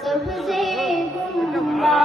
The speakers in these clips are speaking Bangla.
সবজে গুম্বা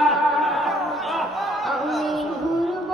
আমি ঘুরব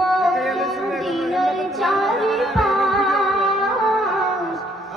দিনের চারি পাশ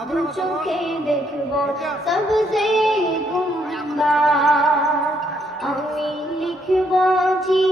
দু চোখে গুম্বা আমি লিখব চিঠি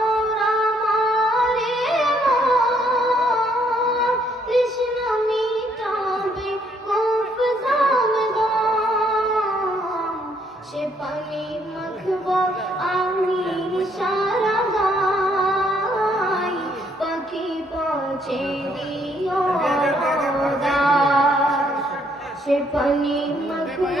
সে পানি মাখব,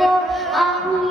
আমি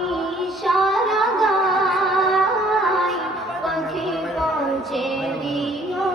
সারা গাই পাখি পৌঁছে দিও।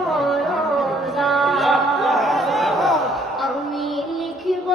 আমি লিখব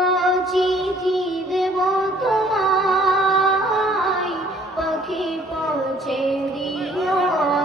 চিঠি দেব তোমায় পাখি পৌঁছে দিও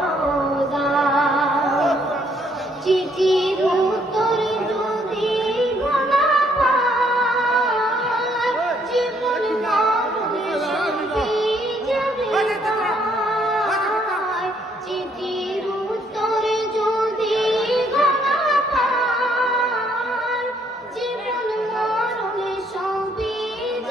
রোজায়।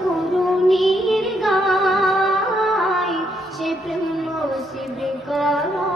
করুণীর গায়, সে প্রেম নসিব করো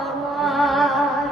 আমার।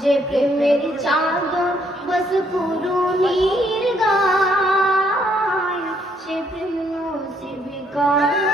যে প্রেমের চাদর বস করুণীর গায়, সে প্রেম নসিব করো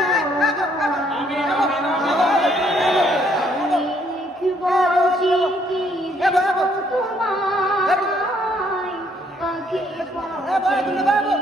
পাখি পৌঁছে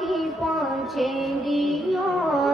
一方天地哟